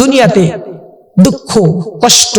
দুনিয়াতে দুঃখ, কষ্ট,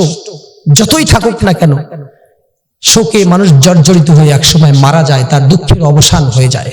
যতই থাকুক না কেন, শোকে মানুষ জর্জরিত হয়ে একসময় মারা যায়, তার দুঃখের অবসান হয়ে যায়।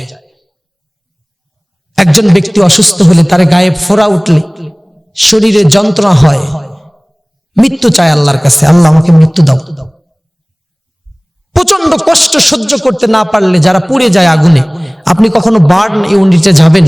একজন ব্যক্তি অসুস্থ হলে তার গায়ে ফোড়া উঠলে শরীরে যন্ত্রণা হয়, মৃত্যু চায় আল্লাহর কাছে, আল্লাহ আমাকে মৃত্যু দাও। প্রচণ্ড কষ্ট সহ্য করতে না পারলে যারা পুড়ে যায় আগুনে, আপনি কখনো বার্ন ইউনিটে যাবেন?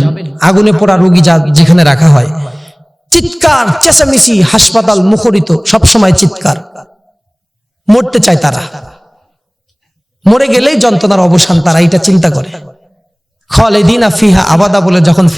আগুনে পোড়া রোগী যা যেখানে রাখা হয় চিৎকার, চেঁচামেচি হাসপাতাল মুখরিত, সবসময় চিৎকার। মরতে চায় তারা। মরে গেলেই যন্ত্রণার অবসান তারা এটা চিন্তা করে। খালেদিনা ফিহা আবাদা বলে যখন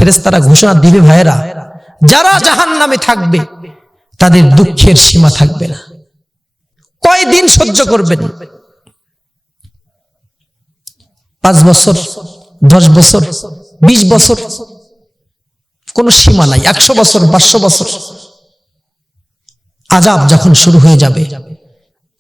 ঘোষণা দিবে ভাইয়েরা, যারা জাহান নামে থাকবে, তাদের দুঃখের সীমা থাকবে না। কয়দিন সহ্য করবেন? পাঁচ বছর, দশ বছর, বিশ বছর কোনো সীমা নাই, একশো বছর, পাঁচশো বছর। আজাব যখন শুরু হয়ে যাবে,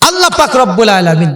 আল্লাহ পাক রব্বুল আলামিন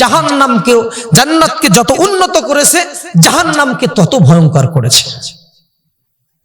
জাহান্নামকে, জান্নাতকে যত উন্নত করেছে, জাহান্নামকে তত ভয়ঙ্কর করেছে।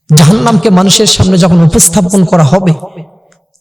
জাহান্নামকে মানুষের সামনে যখন উপস্থাপন করা হবে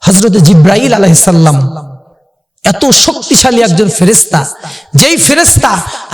হজরত জিব্রাইল আলাইসাল্লাম এত শক্তিশালী একজন ফেরেস্তা যেই ফেরেস্তা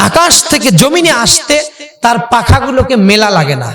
আকাশ থেকে জমিনে আসতে তার পাখাগুলোকে মেলা লাগে না।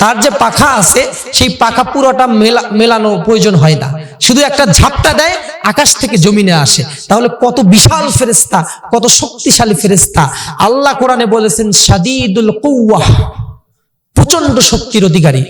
তার যে পাখা আছে, সেই পাখা পুরোটা মেলা মেলানো প্রয়োজন হয় না। শুধু একটা ঝাপটা দেয়, আকাশ থেকে জমিনে আসে। তাহলে কত বিশাল ফেরেস্তা কত শক্তিশালী ফেরেস্তা আল্লাহ কোরআনে বলেছেন সাদিদুল কৌয়াহ প্রচণ্ড শক্তির অধিকারী।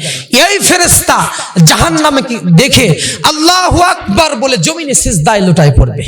এই ফেরেস্তা জাহান নামে দেখে আল্লাহ আকবার বলে জমিনে সিজদায় লোটায় পড়বে।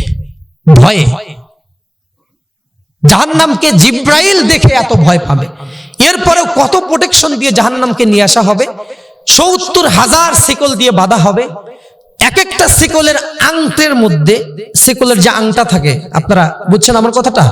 ভয়ে। জাহান্নামকে জিব্রাইল দেখে এত ভয় পাবে। এরপরেও কত প্রোটেকশন দিয়ে জাহান্নামকে নিয়ে আসা হবে? সত্তর হাজার শিকল দিয়ে বাঁধা হবে। এক একটা শিকলের আংটের মধ্যে শিকলের যে আংটা থাকে, আপনারা বুঝছেন আমার কথাটা?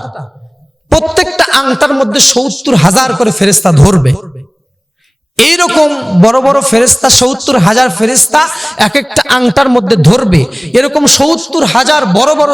প্রত্যেকটা আংটার মধ্যে সত্তর হাজার করে ফেরেস্তা ধরবে। এইরকম বড় বড় ফেরেস্তা সত্তর হাজার ফেরেস্তা এক একটা আংটার মধ্যে ধরবে। এরকম সত্তর হাজার বড় বড়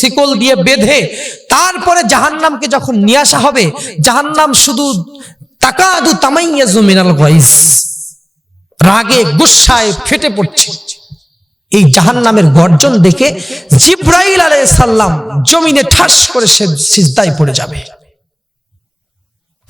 শিকল দিয়ে বেঁধে তারপরে জাহান্নামকে যখন নিয়ে আসা হবে, জাহান্নাম শুধু তাকাদু তামাইয়া জমিনাল গয়েস রাগে, গুসায় ফেটে পড়ছে। এই জাহান্নামের গর্জন দেখে জিব্রাইল আলাইহিস সাল্লাম জমিনে ঠাস করে সে সিজদায় পড়ে যাবে।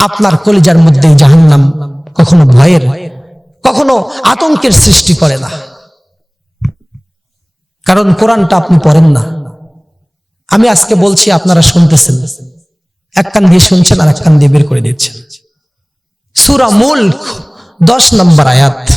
আপনার কলিজার মধ্যে জাহান্নাম কখনো ভয়ের, কখনো আতঙ্কের সৃষ্টি করে না। কারণ কোরআনটা আপনি পড়েন না। আমি আজকে বলছি, আপনারা শুনতেছেন। এক কান দিয়ে শুনছেন আর এক কান দিয়ে বের করে দিচ্ছেন। সুরা মুল্ক, দশ নম্বর আয়াত।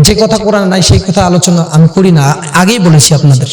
যে কথা কোরআন নাই, সেই কথা আলোচনা আমি করি না। আগেই বলেছি আপনাদের।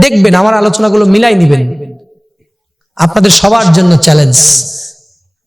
দেখবেন, আমার আলোচনাগুলো মিলাই নিবেন। আপনাদের সবার জন্য চ্যালেঞ্জ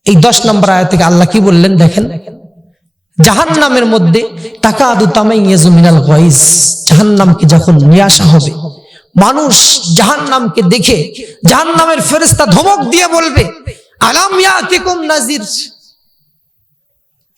এই দশ নম্বর আয়াত থেকে আল্লাহ কি বললেন দেখেন? জাহান নামের মধ্যে টাকা আদু তামাই মিনাল গয়েস জাহান নামকে যখন নিয়ে আসা হবে, মানুষ জাহান নামকে দেখে জাহান নামের ফেরেস্তা ধমক দিয়ে বলবে নাজির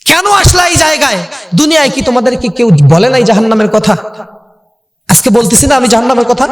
কেন আসলা এই জায়গায়? দুনিয়ায় কি তোমাদেরকে কেউ বলে নাই জাহান নামের কথা? আজকে বলতেছি না আমি জাহান নামের কথা?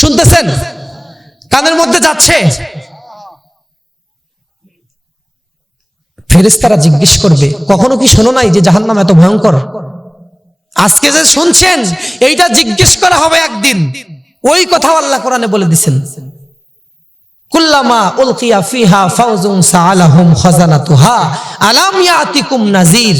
শুনতেছেন? কানের মধ্যে যাচ্ছে? ফেরেস্তারা জিজ্ঞেস করবে, কখনো কি শোনো নাই যে জাহান্নাম এত ভয়ঙ্কর? আজকে যে শুনছেন, এইটা জিজ্ঞেস করা হবে একদিন। ওই কথা আল্লাহ কোরআনে বলে দিছেন। কুল্লামা উলকিয়া ফিহা ফাউজুন সাআলাহুম খাজানাতুহা, আলাম ইয়াতিকুম নাজির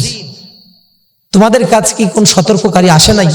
তোমাদের কাছে কি কোন সতর্ককারী আসে নাই?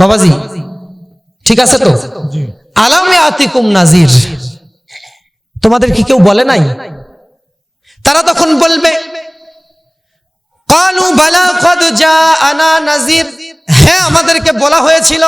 বাবাজি, ঠিক আছে তো? আলাম ইয়াতিকুম নাজির তোমাদের কি কেউ বলে নাই? তারা তখন বলবে হ্যাঁ আমাদেরকে বলা হয়েছিল।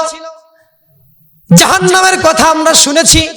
কথা আমরা শুনেছি।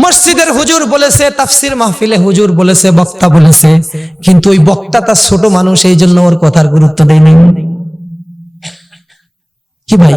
মসজিদের হুজুর বলেছে, তাফসির মাহফিলে হুজুর বলেছে, বক্তা বলেছে। কিন্তু ওই বক্তা তার ছোট মানুষ, এই জন্য ওর কথার গুরুত্ব দেয়নি। কি ভাই?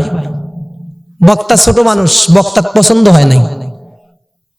বক্তা ছোট মানুষ বক্তার পছন্দ হয় নাই।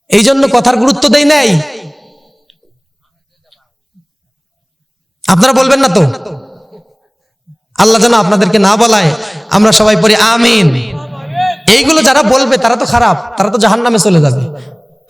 এই জন্য কথার গুরুত্ব দেয় নাই। আপনারা বলবেন না তো? আল্লাহ যেন আপনাদেরকে না বলায়, আমরা সবাই পড়ি, আমিন। এইগুলো যারা বলবে, তারা তো খারাপ, তারা তো জাহান নামে চলে যাবে।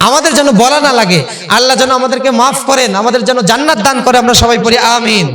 আমাদের যেন বলা না লাগে, আল্লাহ যেন আমাদেরকে মাফ করেন, আমাদের যেন জান্নাত দান করে, আমরা সবাই পড়ি, আমিন।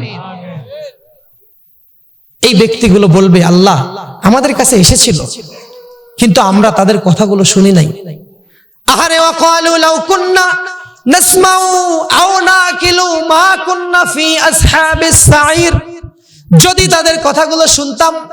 এই ব্যক্তিগুলো বলবে, আল্লাহ আমাদের কাছে এসেছিল, কিন্তু আমরা তাদের কথাগুলো শুনি নাই। আহারে নাসমাউ আও নাকিলু মা কুন্না ফি আসহাবিস সাইর যদি তাদের কথাগুলো শুনতাম,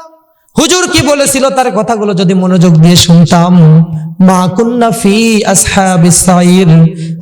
হুজুর কি বলেছিল তার কথাগুলো যদি মনোযোগ দিয়ে শুনতাম? মা কুন্না ফি আসহাবিস সাইর,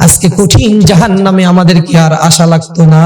আজকে কঠিন জাহান্নামে আমাদের কি আর আশা লাগতো না।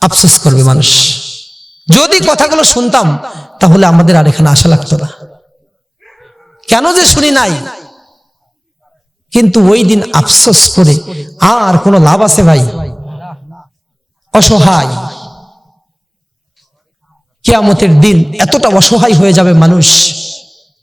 আফসোস করবে মানুষ। যদি কথাগুলো শুনতাম, তাহলে আমাদের আর এখানে আশা লাগতো না। কেন যে শুনি নাই? কিন্তু ওই দিন আফসোস করে আর কোনো লাভ আছে ভাই? অসহায়। কিয়ামতের দিন এতটা অসহায় হয়ে যাবে মানুষ।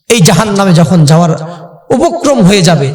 এই জাহান নামে যখন যাওয়ার উপক্রম হয়ে যাবে,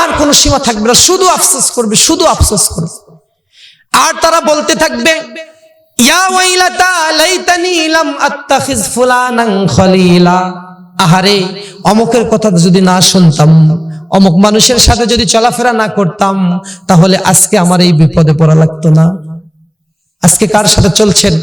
আর কোনো সীমা থাকবে না, শুধু আফসোস করবে, শুধু আফসোস করবে। আর তারা বলতে থাকবে আহারে, অমুকের কথা যদি না শুনতাম, অমুক মানুষের সাথে যদি চলাফেরা না করতাম, তাহলে আজকে আমার এই বিপদে পড়া লাগতো না। আজকে কার সাথে চলছেন?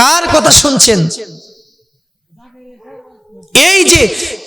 কার কথা শুনছেন? এই যে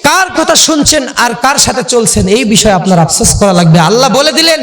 কার কথা শুনছেন আর কার সাথে চলছেন, এই বিষয়ে আপনার আফসোস করা লাগবে। আল্লাহ বলে দিলেন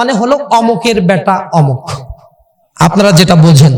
মানে হলো অমুকের বেটা অমুক। আপনারা যেটা বোঝেন।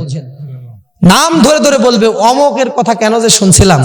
নাম ধরে ধরে বলবে, অমুকের কথা কেন যে শুনছিলাম?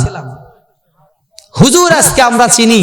হুজুর আজকে আমরা চিনি,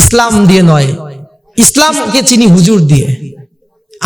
ইসলাম দিয়ে নয়। ইসলামকে চিনি হুজুর দিয়ে।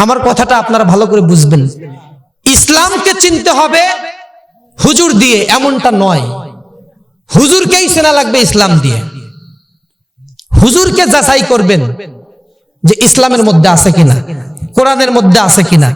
আমার কথাটা আপনারা ভালো করে বুঝবেন। ইসলামকে চিনতে হবে হুজুর দিয়ে, এমনটা নয়। হুজুরকেই চেনা লাগবে ইসলাম দিয়ে। হুজুরকে যাচাই করবেন যে ইসলামের মধ্যে আছে কিনা, কোরআনের মধ্যে আছে কিনা।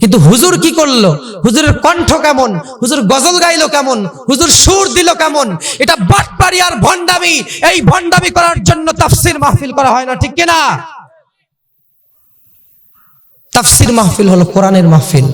কিন্তু হুজুর কি করল? হুজুরের কণ্ঠ কেমন? হুজুর গজল গাইলো কেমন? হুজুর সুর দিল কেমন? এটা বাটপারি আর ভণ্ডামি। এই ভণ্ডামি করার জন্য তাফসির মাহফিল করা হয় না, ঠিক কিনা? তাফসির মাহফিল হলো কোরআনের মাহফিল।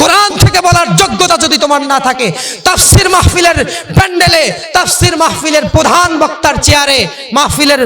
কোরআন থেকে বলার যোগ্যতা যদি তোমার না থাকে, তাফসির মাহফিলের প্যান্ডেলে, তাফসির মাহফিলের প্রধান বক্তার চেয়ারে মাহফিলের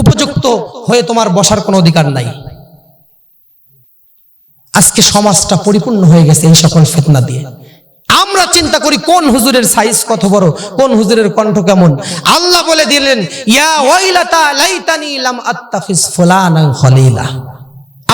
উপযুক্ত হয়ে তোমার বসার কোনো অধিকার নাই। আজকে সমাজটা পরিপূর্ণ হয়ে গেছে এই সকল ফিতনা দিয়ে। আমরা চিন্তা করি কোন হুজুরের সাইজ কত বড়, কোন হুজুরের কণ্ঠ কেমন। আল্লাহ বলে দিলেন, ইয়া ওয়াইলাতা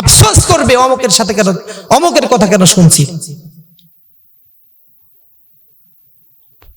আফসোস করবে, অমুকের সাথে কেন, অমুকের কথা কেন শুনছি?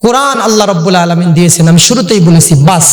কোরআন আল্লাহ রব্বুল আলমিন দিয়েছেন, আমি শুরুতেই বলেছি, বাস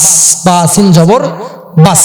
বাসিন জবর, বাস।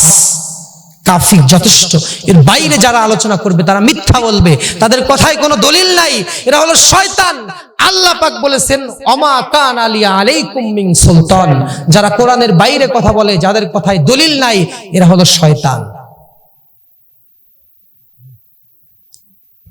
কাফি যথেষ্ট। এর বাইরে যারা আলোচনা করবে, তারা মিথ্যা বলবে। তাদের কথায় কোনো দলিল নাই। এরা হলো শয়তান। আল্লাহ পাক বলেছেন অমা কান আলিয়া আলাইকুম মিন সুলতান। যারা কোরআনের বাইরে কথা বলে, যাদের কথায় দলিল নাই, এরা হলো শয়তান।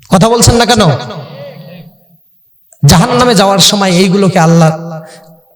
কথা বলছেন না কেন? জাহান নামে যাওয়ার সময় এইগুলোকে আল্লাহ,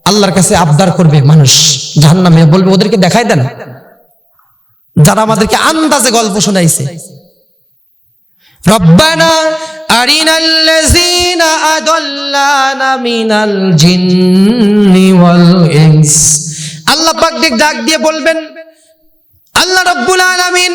আল্লাহর কাছে আবদার করবে মানুষ। জাহান নামে বলবে, ওদেরকে দেখাই দেন। যারা আমাদেরকে আন্দাজে গল্প শোনাইছে। রব্বানা আরিনাল্লাযীনা আল্লাহ পাক ডাক দিয়ে বলবেন, আল্লাহ রব্বুল আলামিন,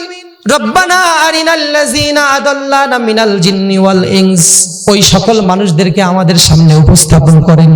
রব্বানা আরিনাল্লাযীনা আদাল্লানা মিনাল জিন্নি ওয়াল ইনস। ওই সকল মানুষদেরকে আমাদের সামনে উপস্থাপন করেন।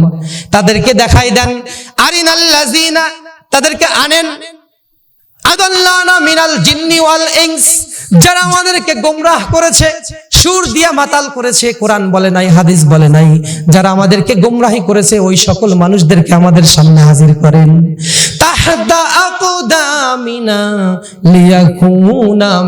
তাদেরকে দেখাই দেন। আরিনাল্লাযীনা তাদেরকে আনেন। আদাল্লানা মিনাল জিন্নি যারা আমাদেরকে করেছে, সুর দিয়া মাতাল করেছে বলে নাই, হাদিস বলে নাই, যারা আমাদেরকে করেছে, ওই সকল মানুষদেরকে আমাদের সামনে হাজির করেন।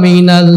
মিনাল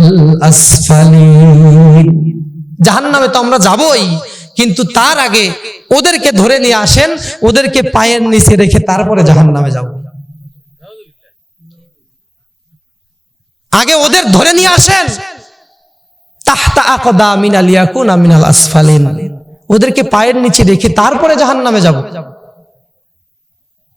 জাহান্নামে তো আমরা যাবই, কিন্তু তার আগে ওদেরকে ধরে নিয়ে আসেন, ওদেরকে পায়ের নিচে রেখে তারপরে জাহান্নামে যাব। আগে ওদের ধরে নিয়ে আসেন। তাহতা আকদা মিনাল ইয়াকুন আমিনাল আসফালিন। ওদেরকে পায়ের নিচে রেখে তারপরে জাহান্নামে যাব।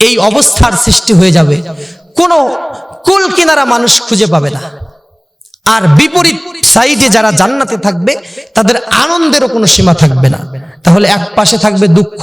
এই অবস্থার সৃষ্টি হয়ে যাবে। কোন কুল কিনারা মানুষ খুঁজে পাবে না। আর বিপরীত সাইডে যারা জান্নাতে থাকবে, তাদের আনন্দেরও কোনো সীমা থাকবে না। তাহলে এক পাশে থাকবে দুঃখ,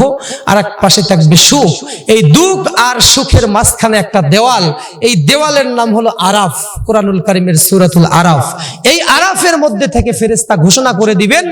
আর এক পাশে থাকবে সুখ। এই দুঃখ আর সুখের মাঝখানে একটা দেওয়াল, এই দেওয়ালের নাম হলো আরাফ, কোরআনুল করিমের সুরাতুল আরাফ। এই আরাফের মধ্যে থেকে ফেরেস্তা ঘোষণা করে দিবেন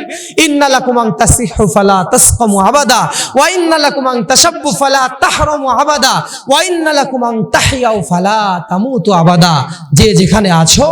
ইন্নালাকুমাং তাসিহু ফালা তাসকামু আবাদা, ওয়া ইন্নালাকুমাং তাশাব্বু ফালা তাহরামু আবাদা, ওয়া ইন্নালাকুমাং তাহিয়াউ ফালা তামুতু আবাদা। যে যেখানে আছো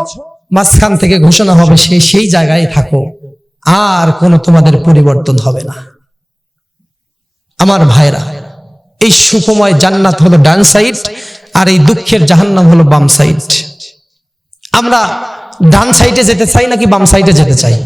মাঝখান থেকে ঘোষণা হবে সে সেই জায়গায় থাকো। আর কোনো তোমাদের পরিবর্তন হবে না। আমার ভাইরা, এই সুখময় জান্নাত হলো ডান সাইড আর এই দুঃখের জাহান্নাম হলো বাম সাইড। আমরা ডান সাইডে যেতে চাই নাকি বাম সাইডে যেতে চাই?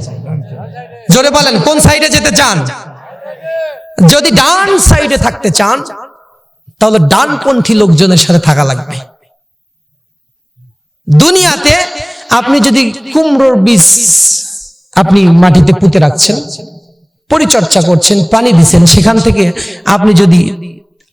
জোরে বলেন, কোন সাইডে যেতে চান? যদি ডান সাইডে থাকতে চান, তাহলে ডানপন্থী লোকজনের সাথে থাকা লাগবে। দুনিয়াতে আপনি যদি কুমড়োর বীজ আপনি মাটিতে পুঁতে রাখছেন, পরিচর্যা করছেন, পানি দিচ্ছেন সেখান থেকে আপনি যদি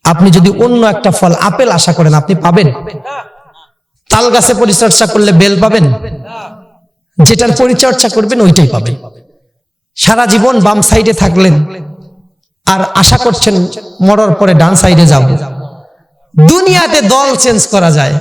আপনি যদি অন্য একটা ফল, আপেল আশা করেন, আপনি পাবেন। তাল গাছে পরিচর্যা করলে বেল পাবেন। যেটার পরিচর্যা করবেন, ওইটাই পাবেন। সারা জীবন বাম সাইডে থাকলেন, আর আশা করছেন মরার পরে ডান সাইডে যাব। দুনিয়াতে দল চেঞ্জ করা যায়,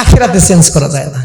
আখেরাতে চেঞ্জ করা যায় না।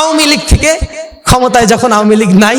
আওয়ামী লীগ থেকে ক্ষমতায় যখন আওয়ামী লীগ নাই,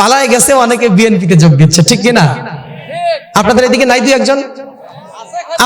পালায় গেছে, অনেকে বিএনপিতে যোগ দিচ্ছে, ঠিক কিনা? আপনাদের এদিকে নাই দুই একজন?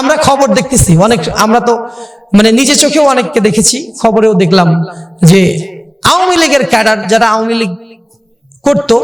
আমরা খবর দেখতেছি, অনেক, আমরা তো মানে নিজে চোখেও অনেককে দেখেছি, খবরেও দেখলাম যে আওয়ামী লীগের ক্যাডার যারা আওয়ামী লীগ করতো,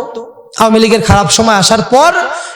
আওয়ামী লীগের খারাপ সময় আসার পর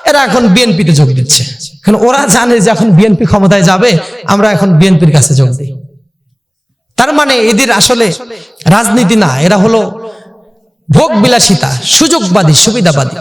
এরা এখন বিএনপিতে যোগ দিচ্ছে। কারণ ওরা জানে যে এখন বিএনপি ক্ষমতায় যাবে, আমরা এখন বিএনপির কাছে যোগ দিই। তার মানে এদের আসলে রাজনীতি না, এরা হলো ভোগ বিলাসিতা সুযোগবাদী, সুবিধাবাদী।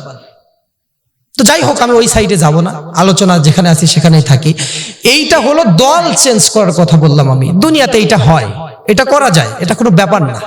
তো যাই হোক, আমি ওই সাইডে যাব না, আলোচনা যেখানে আছি সেখানেই থাকি। এইটা হলো দল চেঞ্জ করার কথা বললাম আমি। দুনিয়াতে এটা হয়, এটা করা যায়, এটা কোনো ব্যাপার না।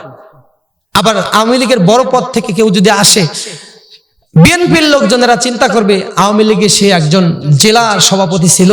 আবার আওয়ামী লীগের বড় পদ থেকে কেউ যদি আসে, বিএনপির লোকজনেরা চিন্তা করবে, আওয়ামী লীগে সে একজন জেলার সভাপতি ছিল,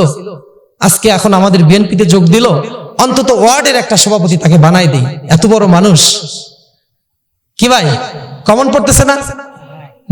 আজকে এখন আমাদের বিএনপিতে যোগ দিল। অন্তত ওয়ার্ডের একটা সভাপতি তাকে বানাই দিই। এত বড় মানুষ। কি ভাই? কমন পড়তেছে না?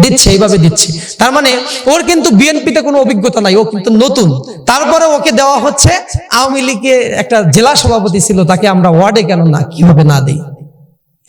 দিচ্ছে, এইভাবে দিচ্ছে। তার মানে ওর কিন্তু বিএনপিতে কোনো অভিজ্ঞতা নাই, ও কিন্তু নতুন। তারপরে ওকে দেওয়া হচ্ছে, আওয়ামী লীগে একটা জেলা সভাপতি ছিল, তাকে আমরা ওয়ার্ডে কেন না, কীভাবে না দিই?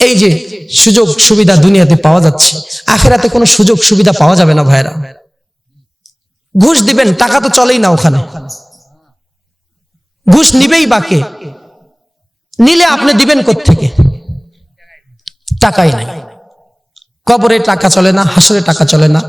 এই যে সুযোগ সুবিধা দুনিয়াতে পাওয়া যাচ্ছে, আখেরাতে কোনো সুযোগ সুবিধা পাওয়া যাবে না ভাইরা ঘুষ দিবেন, টাকা তো চলেই না ওখানে। ঘুষ নিবেই বাকে। নিলে আপনি দিবেন থেকে টাকাই নাই। কবরে টাকা চলে না, হাসরে টাকা চলে না।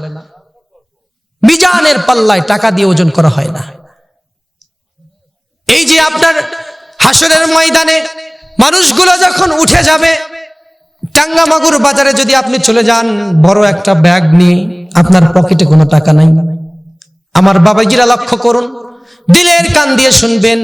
মিজানের পাল্লায় টাকা দিয়ে ওজন করা হয় না। এই যে আপনার হাসরের ময়দানে মানুষগুলো যখন উঠে যাবে, টাঙ্গামাগুর বাজারে যদি আপনি চলে যান, বড় একটা ব্যাগ নিয়ে আপনার পকেটে কোনো টাকা নাই। আমার বাবাজিরা লক্ষ্য করুন, দিলের কান দিয়ে শুনবেন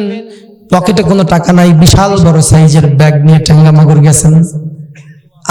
পকেটে কোনো টাকা নাই, বিশাল বড় সাইজের ব্যাগ নিয়ে টাঙ্গামাগুর গেছেন।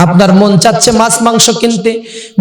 আপনার মন চাচ্ছে মাছ মাংস কিনতে,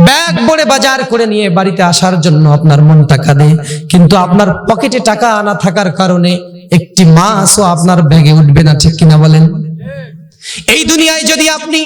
ব্যাগ বড়ে বাজার করে নিয়ে বাড়িতে আসার জন্য আপনার মন টাকা দেয়। কিন্তু আপনার পকেটে টাকা আনা থাকার কারণে একটি মাছও আপনার ব্যাগে উঠবে না, ঠিক কিনা বলেন? এই দুনিয়ায় যদি আপনি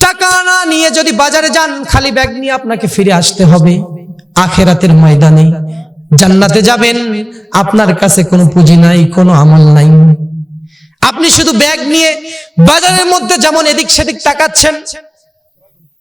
টাকা না নিয়ে যদি বাজারে যান, খালি ব্যাগ নিয়ে আপনাকে ফিরে আসতে হবে। আখেরাতের ময়দানে জান্নাতে যাবেন, আপনার কাছে কোনো পুঁজি নাই, কোনো আমল নাই। আপনি শুধু ব্যাগ নিয়ে বাজারের মধ্যে যেমন এদিক সেদিক তাকাচ্ছেন,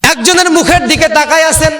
একজনের মুখের দিকে তাকায় আছেন,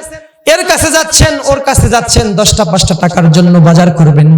এর কাছে যাচ্ছেন, ওর কাছে যাচ্ছেন, দশটা পাঁচটা টাকার জন্য বাজার করবেন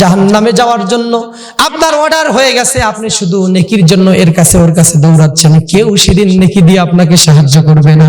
জাহান নামে যাওয়ার জন্য। আপনার অর্ডার হয়ে গেছে, আপনি শুধু নেকির জন্য এর কাছে ওর কাছে দৌড়াচ্ছেন। কেউ সেদিন নেকি দিয়ে আপনাকে সাহায্য করবে না।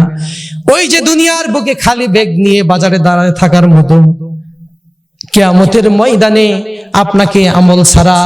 ওই যে দুনিয়ার বুকে খালি ব্যাগ নিয়ে বাজারে দাঁড়ায় থাকার মতো। কেয়ামতের ময়দানে আপনাকে আমল ছাড়া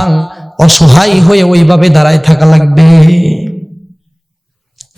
অসহায় হয়ে ওইভাবে দাঁড়ায় থাকা লাগবে।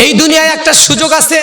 এই দুনিয়ায় একটা সুযোগ আছে।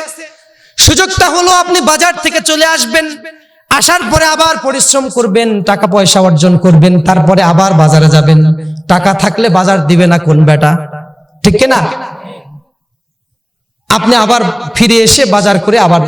সুযোগটা হলো আপনি বাজার থেকে চলে আসবেন, আসার পরে আবার পরিশ্রম করবেন, টাকা পয়সা অর্জন করবেন, তারপরে আবার বাজারে যাবেন। টাকা থাকলে বাজার দিবে না কোন বেটা। ঠিক না আপনি আবার ফিরে এসে বাজার করে আবার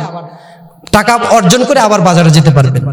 টাকা অর্জন করে আবার বাজারে যেতে পারবেন।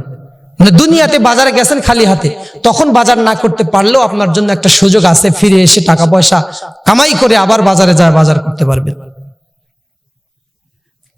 মানে দুনিয়াতে বাজারে গেছেন খালি হাতে, তখন বাজার না করতে পারলেও আপনার জন্য একটা সুযোগ আছে, ফিরে এসে টাকা পয়সা কামাই করে আবার বাজারে যায় বাজার করতে পারবেন।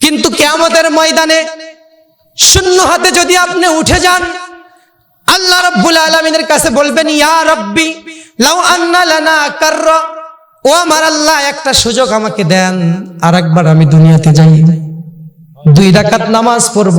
কিন্তু কেয়ামতের ময়দানে শূন্য হাতে যদি আপনি উঠে যান, আল্লাহ রব্বুল আলমিনের কাছে বলবেন, ইয়া রব্বি, লাউ আন্না লানা কাররা। ও আমার আল্লাহ, একটা সুযোগ আমাকে দেন আর একবার আমি দুনিয়াতে যাই। দুই রাকাত নামাজ পড়ব,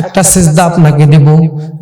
একটা সিজদা আপনাকে দেব।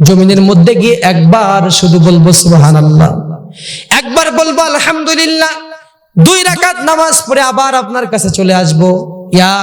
জমিনের মধ্যে গিয়ে একবার শুধু বলব সুবহান একবার বলব, আলহামদুলিল্লাহ। দুই রাকাত নামাজ পড়ে আবার আপনার কাছে চলে আসব। ইয়া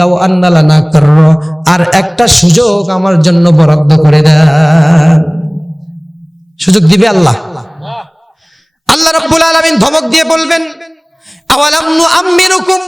লাউ আর একটা সুযোগ আমার জন্য বরাদ্দ করে দেন। সুযোগ দিবে আল্লাহ? আল্লাহ রব্বুল আলামিন ধমক দিয়ে বলবেন, আওয়ালাম নুআম্মিরুকুম,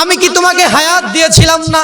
আমি কি তোমাকে হায়াত দিয়েছিলাম না?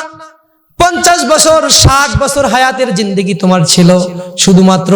পঞ্চাশ বছর, ষাট বছর হায়াতের জিন্দগি তোমার ছিল। শুধুমাত্র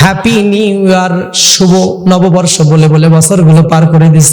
হ্যাপি নিউ ইয়ার শুভ নববর্ষ বলে বলে বছরগুলো পার করে দিছ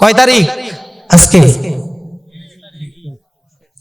কয় তারিখ? আজকে?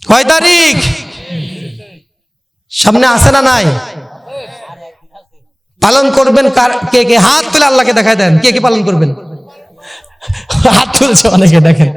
কয় তারিখ? সামনে আসে না নাই? পালন করবেন কার কে কে? হাত তুলে আল্লাহকে দেখায় দেন। কে কে পালন করবেন? হাত তুলছে অনেকে, দেখেন।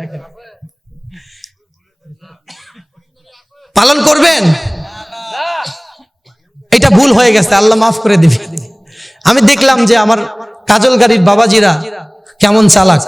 পালন করবেন? এটা ভুল হয়ে গেছে, আল্লাহ মাফ করে দিবে। আমি দেখলাম যে আমার কাজল গাড়ির বাবাজিরা কেমন চালাক।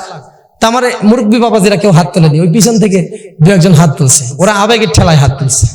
তা আমার মুরব্বী বাবাজিরা কেউ হাত তুলে ওই পিছন থেকে দু একজন হাত তুলছে। ওরা আবেগের ঠেলায় হাত তুলছে।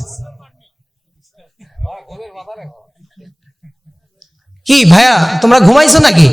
কি ভাইয়া, তোমরা ঘুমাইছো নাকি?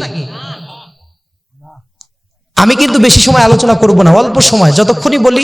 আমি কিন্তু বেশি সময় আলোচনা করব না, অল্প সময়, যতক্ষণই বলি,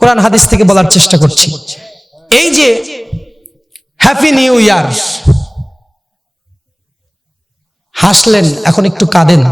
কোরআন হাদিস থেকে বলার চেষ্টা করছি। এই যে হ্যাপি নিউ ইয়ার হাসলেন, এখন একটু কাঁদেন।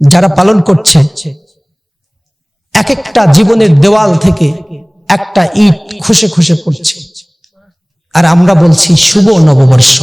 যারা পালন করছে, এক একটা জীবনের দেওয়াল থেকে একটা ইট খুশে খুশে পড়ছে। আর আমরা বলছি, শুভ নববর্ষ।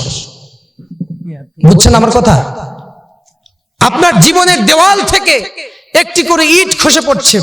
বুঝছেন আমার কথা? আপনার জীবনের দেওয়াল থেকে একটি করে ইট খসে পড়ছে।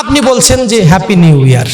আপনি বলছেন যে হ্যাপি নিউ ইয়ার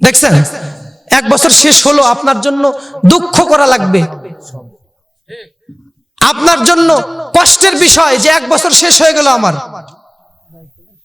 দেখছেন? এক বছর শেষ হলো, আপনার জন্য দুঃখ করা লাগবে। আপনার জন্য কষ্টের বিষয় যে এক বছর শেষ হয়ে গেল আমার।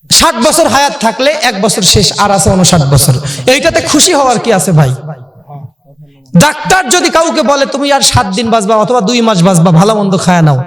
ষাট বছর হায়াত থাকলে এক বছর শেষ আর আছে উনষাট বছর। এইটাতে খুশি হওয়ার কি আছে ভাই? ডাক্তার যদি কাউকে বলে, তুমি আর সাত দিন বাঁচবা অথবা দুই মাস বাঁচবা, ভালো মন্দ খায় নাও।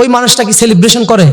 ওই মানুষটা কি সেলিব্রেশন করে?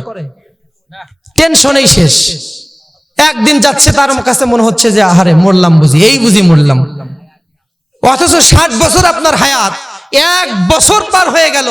টেনশনেই শেষ। একদিন যাচ্ছে তার কাছে মনে হচ্ছে যে, আহারে, মরলাম বুঝি, এই বুঝি মরলাম। অথচ ষাট বছর আপনার হায়াত, এক বছর পার হয়ে গেল,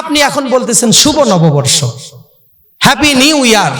আপনি এখন বলতেছেন, শুভ নববর্ষ। হ্যাপি নিউ ইয়ার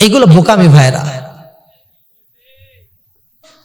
এগুলো বোকামি ভাইরা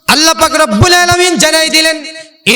আল্লাহ পাক রব্বুল আলামিন জানাই দিলেন,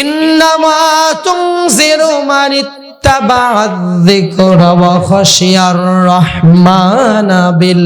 ইন্নামা তুনজিরু মান ইত্তাবা'আ যিকরা ওয়া খাশিয়ার রাহমানা বিল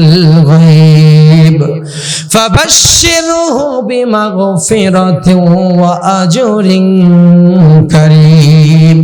গায়ব। ফাবাশশিরহু বিমাগফিরাতিন ওয়া আজরিন কারীম।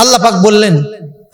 আল্লাহ পাক বললেন,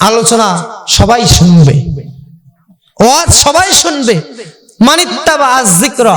আলোচনা সবাই শুনবে। ওয়াজ সবাই শুনবে। মানিত্তাবা যিকরা,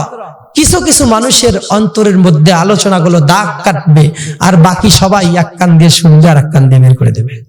কিছু কিছু মানুষের অন্তরের মধ্যে আলোচনাগুলো দাগ কাটবে আর বাকি সবাই এক কান দিয়ে শুনবে আর এক কান দিয়ে বের করে দেবে।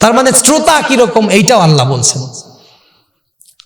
তার মানে শ্রোতা কীরকম এইটাও আল্লাহ বলছেন।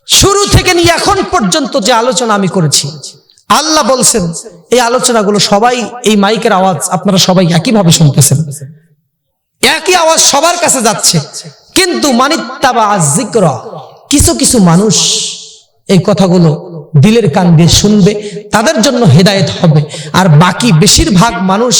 শুরু থেকে নিয়ে এখন পর্যন্ত যে আলোচনা আমি করেছি, আল্লাহ বলছেন, এই আলোচনাগুলো সবাই, এই মাইকের আওয়াজ আপনারা সবাই একইভাবে শুনতেছেন। একই আওয়াজ সবার কাছে যাচ্ছে। কিন্তু মানিত্তাবা জিক্র কিছু কিছু মানুষ এই কথাগুলো দিলের কান দিয়ে শুনবে, তাদের জন্য হেদায়েত হবে। আর বাকি বেশিরভাগ মানুষ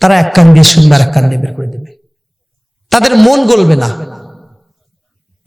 তারা এক কান দিয়ে শুনবে আর এক কান দিয়ে বের করে দেবে। তাদের মন গলবে না।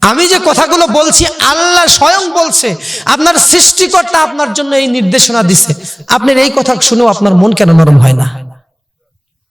আমি যে কথাগুলো বলছি, আল্লাহ স্বয়ং বলছে, আপনার সৃষ্টিকর্তা আপনার জন্য এই নির্দেশনা দিছে। আপনার এই কথা শুনেও আপনার মন কেন নরম হয় না?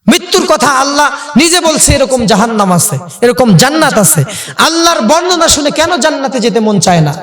মৃত্যুর কথা আল্লাহ নিজে বলছে, এরকম জাহান্নাম আছে, এরকম জান্নাত আছে। আল্লাহর বর্ণনা শুনে কেন জান্নাতে যেতে মন চায় না?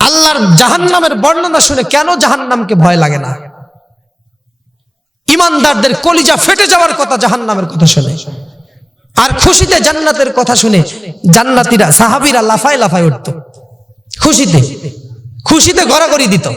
আল্লাহর জাহান্নামের বর্ণনা শুনে কেন জাহান্নামকে ভয় লাগে না? ইমানদারদের কলিজা ফেটে যাওয়ার কথা জাহান্নামের কথা শুনে। আর খুশিতে জান্নাতের কথা শুনে জান্নাতিরা, সাহাবিরা লাফায় লাফায় উঠত। খুশিতে। খুশিতে গড়াগড়ি দিত।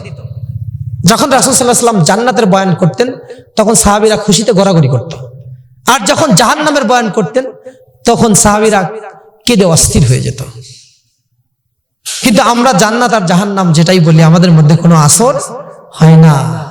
যখন রাসুল সাল্লাহ সাল্লাম জান্নাতের বয়ান করতেন, তখন সাহাবিরা খুশিতে গড়াগড়ি করত। আর যখন জাহান নামের বয়ান করতেন, তখন সাহাবিরা কেঁদে অস্থির হয়ে যেত। কিন্তু আমরা জান্নাত আর জাহান্নাম যেটাই বলি, আমাদের মধ্যে কোনো আসর হয় না।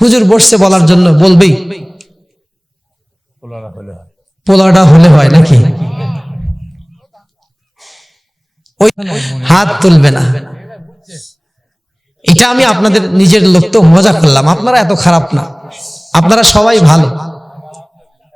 হুজুর বসছে বলার জন্য বলবেই। পোলাটা হলে হয় নাকি? ওই হাত তুলবে না। এটা আমি আপনাদের নিজের লোক তো মজা করলাম, আপনারা এত খারাপ না। আপনারা সবাই ভালো।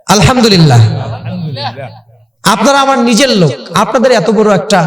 আলহামদুলিল্লাহ। আপনারা আমার নিজের লোক, আপনাদের এত বড় একটা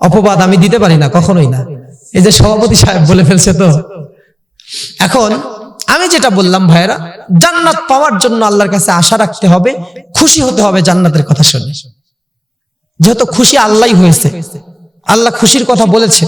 অপবাদ আমি দিতে পারি না, কখনোই না। এই যে সভাপতি সাহেব বলে ফেলছে তো। এখন আমি যেটা বললাম, ভাইয়েরা, জান্নাত পাওয়ার জন্য আল্লাহর কাছে আশা রাখতে হবে, খুশি হতে হবে জান্নাতের কথা শুনে। যেহেতু খুশি আল্লাহই হয়েছে, আল্লাহ খুশির কথা বলেছে,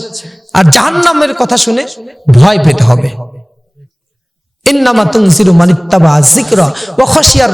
আর জাহান্নামের কথা শুনে ভয় পেতে হবে।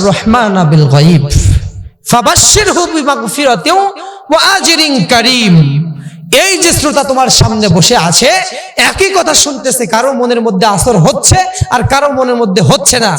রহমানা এই যে শ্রোতা তোমার সামনে বসে আছে, একই কথা শুনতেছে, কারও মনের মধ্যে আসর হচ্ছে আর কারও মনের মধ্যে হচ্ছে না।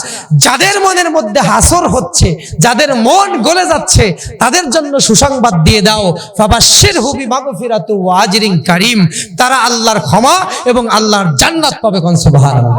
যাদের মনের মধ্যে আসর হচ্ছে, যাদের মন গলে যাচ্ছে, তাদের জন্য সুসংবাদ দিয়ে দাও। ফাবাশশির হুবি মাগফিরাতু ওয়া আজরিন কারীম। তারা আল্লাহর ক্ষমা এবং আল্লাহর জান্নাত পাবে, কোন সুবহানাল্লাহ।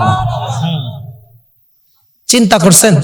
চিন্তা করছেন?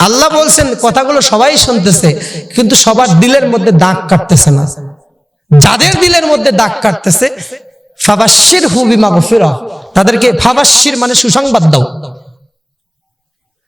আল্লাহ বলছেন, কথাগুলো সবাই শুনতেছে, কিন্তু সবার দিলের মধ্যে দাগ কাটতেছে না। যাদের দিলের মধ্যে দাগ কাটতেছে ফাবাসির হুবিমা গফিরা তাদেরকে ফাবাসির মানে সুসংবাদ দাও।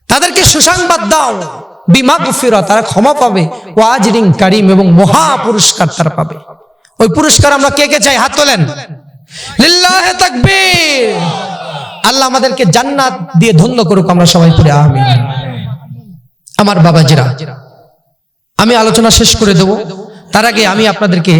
তাদেরকে সুসংবাদ দাও। বিমা তারা ক্ষমা পাবে। ওয়াজরিং কারিম এবং মহা পুরস্কার তারা পাবে। ওই পুরস্কার আমরা কে কে চাই? হাত তোলেন। আল্লাহ আমাদেরকে জান্নাত দিয়ে ধন্য করুক আমরা সবাই পড়ে, আমিন। আমার বাবাজিরা, আমি আলোচনা শেষ করে দেব। তার আগে আমি আপনাদেরকে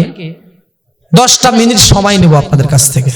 দশটা মিনিট সময় নেব আপনাদের কাছ থেকে।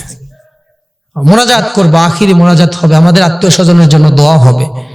মোনাজাত করব, আখিরি মোনাজাত হবে, আমাদের আত্মীয় স্বজনের জন্য দোয়া হবে।